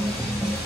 Satisfied